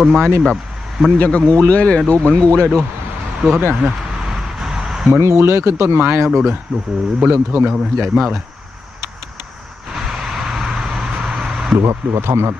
ต้นไม้นี่แบบ มันยังกับงูเลื้อยเลยนะดูเหมือนงูเลยดู ดูครับเนี่ยนะเหมือนงูเลื้อยขึ้นต้นไม้นะครับดูเลยดูโหเบอร์เริ่มเทิมเลยครับใหญ่มากเลย ดูครับดูกระท่อมครับ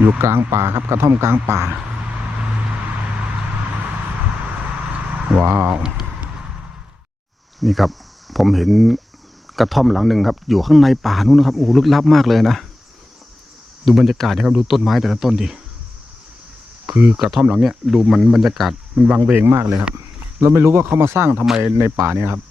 อยู่กลางป่าครับกระท่อมกลางป่า ว้าว นี่ครับ ผมเห็นกระท่อมหลังหนึ่งครับ อยู่ข้างในป่านู้นนะครับโอ้ลึกลับมากเลยนะดูบรรยากาศนะครับ ดูต้นไม้แต่ละต้นดิ คือกระท่อมหลังเนี้ยดูเหมือนบรรยากาศมันวังเวงมากเลยครับเราไม่รู้ว่าเขามาสร้างทำไมในป่าเนี่ยครับ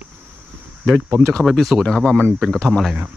เดี๋ยวผมจะเข้าไปพิสูจน์นะครับ ว่ามันเป็นกระท่อมอะไรนะครับ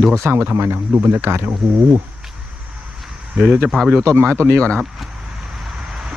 ดูเขาสร้างไว้ทำไมนะดูบรรยากาศเนี่ยโอ้โหเดี๋ยวจะพาไปดูต้นไม้ต้นนี้ก่อนนะครับ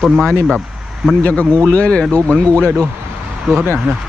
ต้นไม้นี่แบบ มันยังกับงูเลื้อยเลยนะดูเหมือนงูเลยดู ดูครับเนี่ยนี่ย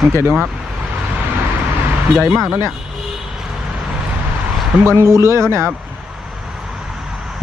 สังเกตดูครับ ใหญ่มากนะเนี่ยมันเหมือนงูเลื้อยเขาเนี่ยครับ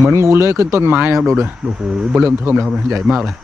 เหมือนงูเลื้อยขึ้นต้นไม้นะครับดูดูดูโหเบอร์เริ่มเทิมเลยครับใหญ่มากเลย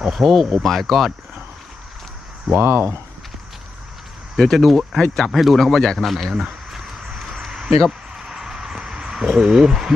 โอ้โหโอ้ my god ว้าว เดี๋ยวจะดูให้จับให้ดูนะครับว่าใหญ่ขนาดไหนแล้วนะนี่ครับโอ้โห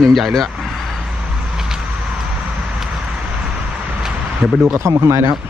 ยังใหญ่เลยอะเดี๋ยวไปดูกระท่อมข้างในนะครับ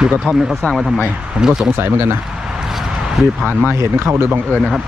ดูกระท่อมนี่เขาสร้างไว้ทำไม ผมก็สงสัยเหมือนกันนะรีบผ่านมาเห็นเข้าโดยบังเอิญนะครับ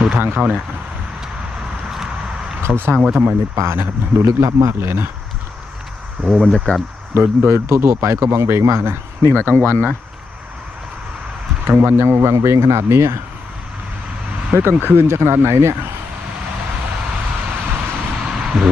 ดูทางเข้าเนี่ย เขาสร้างไว้ทำไมในป่านะครับ ดูลึกลับมากเลยนะโอ้บรรยากาศโดยโดยทั่วๆไปก็วังเวงมากนะนี่ขณะกลางวันนะกลางวันยังวังเวงขนาดนี้แล้วกลางคืนจะขนาดไหนเนี่ยโอ้โห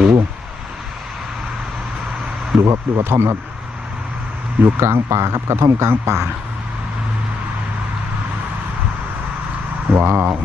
ดูครับดูกระท่อมครับ อยู่กลางป่าครับ กระท่อมกลางป่า ว้าว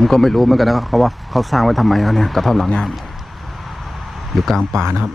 ผมก็ไม่รู้เหมือนกันนะครับเขาว่าเขาสร้างไว้ทำไมครับเนี่ยกระท่อมหลังเนี้ยอยู่กลางป่านะครับ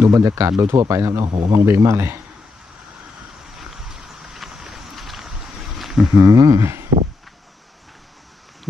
ดูบรรยากาศโดยทั่วไปนะครับโอ้โหวังเวงมากเลยอือหือ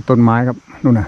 ต้นไม้ครับนู่นนะ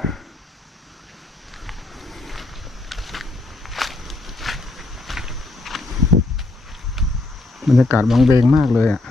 บรรยากาศวังเวงมากเลยอะ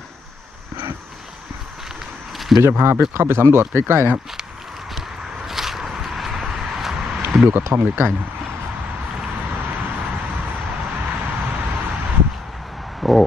เดี๋ยวจะพาไปเข้าไปสำรวจใกล้ๆนะครับไปดูกระท่อมใกล้ๆนะครับโอ้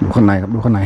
ดูข้างในครับดูข้างใน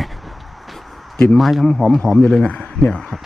กลิ่นไม้ยังหอมหอมๆอยู่เลยเนี่ยเนี่ยครับ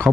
เขา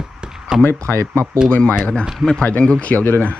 เอาไม้ไผ่มาปูใหม่ๆครับเนี่ยไม้ไผ่ยังเขียวๆอยู่เลยนะ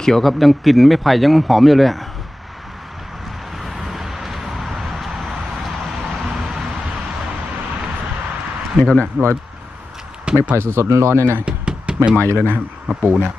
เขียวครับยังกลิ่นไม้ไผ่ยังหอมอยู่เลยอะ นี่ครับเนี่ยรอยไม้ไผ่สดๆร้อนๆเนี่ยนะใหม่ๆเลยนะครับมาปูเนี่ย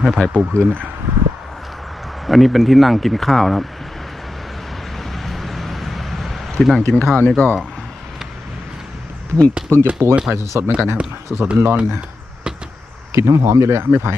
ไม้ไผ่ปูพื้นเนี่ยอันนี้เป็นที่นั่งกินข้าวนะครับ ที่นั่งกินข้าวนี่ก็เพิ่งเพิ่งจะปูไม้ไผ่สดๆเหมือนกันนะครับ สดๆร้อนๆนะกลิ่นหอมๆอยู่เลยอะไม่ไผ่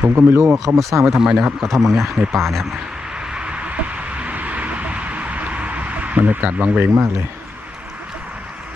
ผมก็ไม่รู้ว่าเขามาสร้างไว้ทำไมนะครับกระท่อมบางเนี้ยในป่าเนี่ยครั บรรยากาศวังเวงมากเลย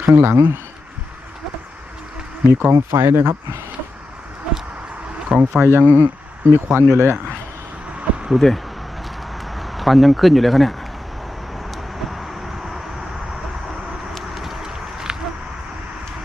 ข้างหลัง มีกองไฟด้วยครับ กองไฟยังมีควันอยู่เลยอะดูดิ ควันยังขึ้นอยู่เลยครับเนี่ย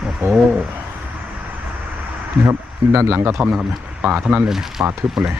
โอ้โหนี่ครับด้านหลังกระท่อมนะครับ ป่าเท่านั้นเลยเนี่ยป่าทึบหมดเลย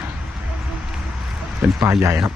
เป็นป่าใหญ่ครับ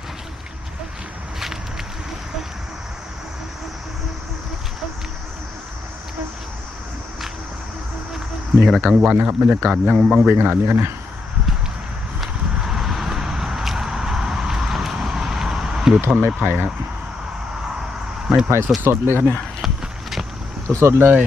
นี่ขณะกลางวันนะครับบรรยากาศยังบังเวงขนาดนี้ครับนี่ยดูท่อนไม้ไผ่ครับ ไม้ไผ่สดๆเลยครับเนี่ย สดๆเลย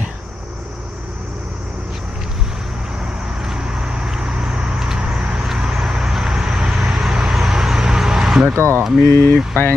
แล้วก็มีแปลง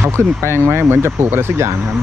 เอาขึ้นแปลงไว้เหมือนจะปลูกอะไรสักอย่างครับ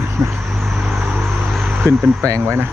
ขึ้นเป็นแปลงไว้นะ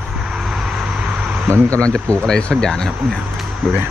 เหมือนกำลังจะปลูกอะไรสักอย่างนะครับเนี่ยดูดิ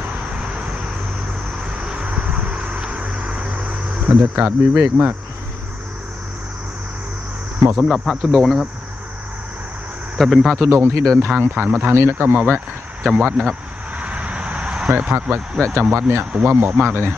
บรรยากาศวิเวกมาก เหมาะสำหรับพระธุดงนะครับจะเป็นพระธุดงที่เดินทางผ่านมาทางนี้แล้วก็มาแวะจำวัดนะครับแวะพักแวะแวะจำวัดเนี่ยผมว่าเหมาะมากเลยเนี่ย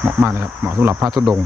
เหมาะมากนะครับเหมาะสำหรับพระธุดง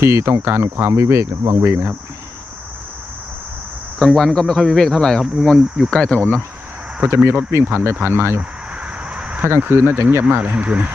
ที่ต้องการความวิเวกวังเวงนะครับ กลางวันก็ไม่ค่อยวิเวกเท่าไหร่ครับมันอยู่ใกล้ถนนเนาะก็จะมีรถวิ่งผ่านไปผ่านมาอยู่ ถ้ากลางคืนน่าจะเงียบมากเลยกลางคืนนะ